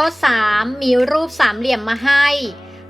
ข้อ 3 มีรูปสามเหลี่ยมมาให้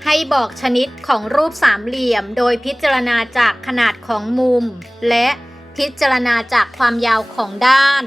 ให้บอกชนิดของรูปสามเหลี่ยม โดยพิจารณาจากขนาดของมุม และพิจารณาจากความยาวของด้าน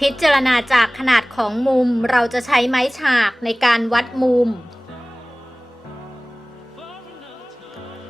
พิจารณาจากขนาดของมุมเราจะใช้ไม้ฉากในการวัดมุม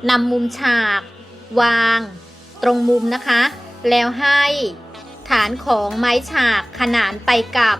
นำมุมฉาก วาง ตรงมุมนะคะ แล้วให้ฐานของไม้ฉากขนานไปกับ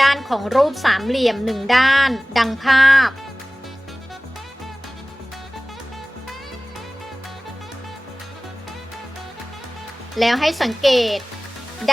ด้านของรูปสามเหลี่ยมหนึ่งด้าน ดังภาพ แล้วให้สังเกต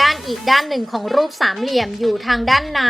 ด้านอีกด้านหนึ่งของรูปสามเหลี่ยมอยู่ทางด้านใน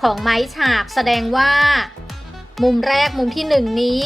ของไม้ฉากแสดงว่า มุมแรกมุมที่หนึ่งนี้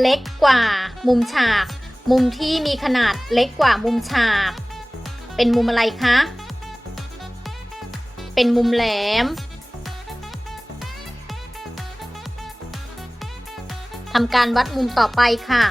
เล็กกว่า มุมฉาก มุมที่มีขนาดเล็กกว่ามุมฉาก เป็นมุมอะไรคะ เป็นมุมแหลมทำการวัดมุมต่อไปค่ะ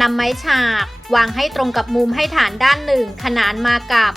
นำไม้ฉากวางให้ตรงกับมุมให้ฐานด้านหนึ่งขนานมากับ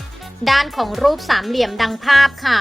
ด้านของรูปสามเหลี่ยมดังภาพค่ะ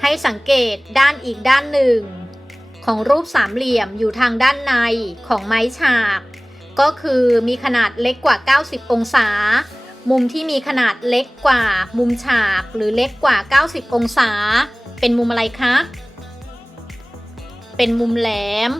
ให้สังเกตด้านอีกด้านหนึ่ง ของรูปสามเหลี่ยมอยู่ทางด้านในของไม้ฉาก ก็คือมีขนาดเล็กกว่า 90 องศา มุมที่มีขนาดเล็กกว่ามุมฉากหรือเล็กกว่า 90 องศา เป็นมุมอะไรคะ เป็นมุมแหลม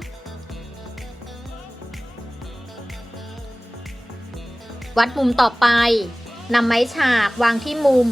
วัดมุมต่อไปนำไม้ฉากวางที่มุม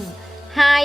ให้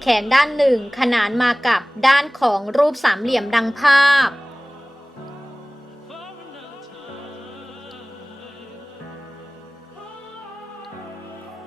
แขนด้านหนึ่งขนานมากับด้านของรูปสามเหลี่ยมดังภาพ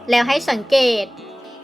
แล้วให้สังเกต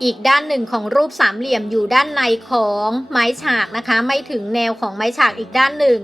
อีกด้านหนึ่งของรูปสามเหลี่ยมอยู่ด้านในของไม้ฉากนะคะ ไม่ถึงแนวของไม้ฉากอีกด้านหนึ่ง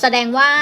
แสดงว่า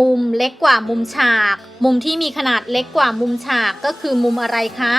มุมเล็กกว่ามุมฉาก มุมที่มีขนาดเล็กกว่ามุมฉากก็คือมุมอะไรคะ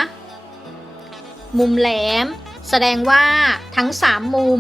มุมแหลม แสดงว่าทั้ง 3 มุม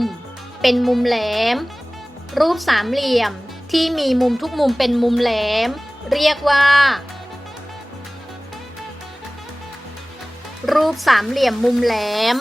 เป็นมุมแหลม รูปสามเหลี่ยมที่มีมุมทุกมุมเป็นมุมแหลม เรียกว่า รูปสามเหลี่ยมมุมแหลม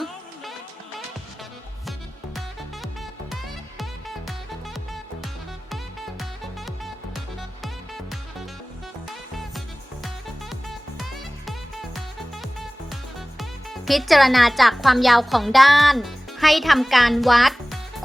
พิจารณาจากความยาวของด้าน ให้ทำการวัด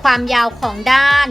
ความยาวของด้าน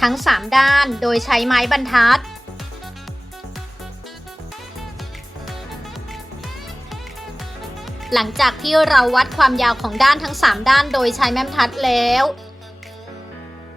ทั้ง 3 ด้านโดยใช้ไม้บรรทัด หลังจากที่เราวัดความยาวของด้านทั้ง 3 ด้านโดยใช้แม่บรรทัดแล้ว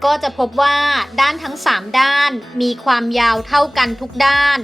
ก็จะพบว่าด้านทั้ง 3 ด้านมีความยาวเท่ากันทุกด้าน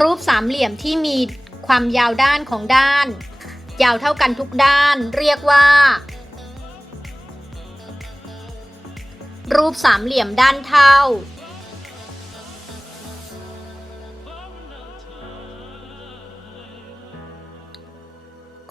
รูปสามเหลี่ยมที่มีความยาวด้านของด้าน ยาวเท่ากันทุกด้าน เรียกว่า รูปสามเหลี่ยมด้านเท่า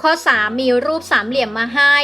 ข้อ 3 มีรูปสามเหลี่ยมมาให้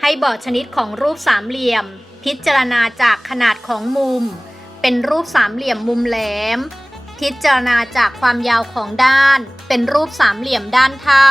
ให้บอกชนิดของรูปสามเหลี่ยม พิจารณาจากขนาดของมุม เป็นรูปสามเหลี่ยมมุมแหลม พิจารณาจากความยาวของด้าน เป็นรูปสามเหลี่ยมด้านเท่า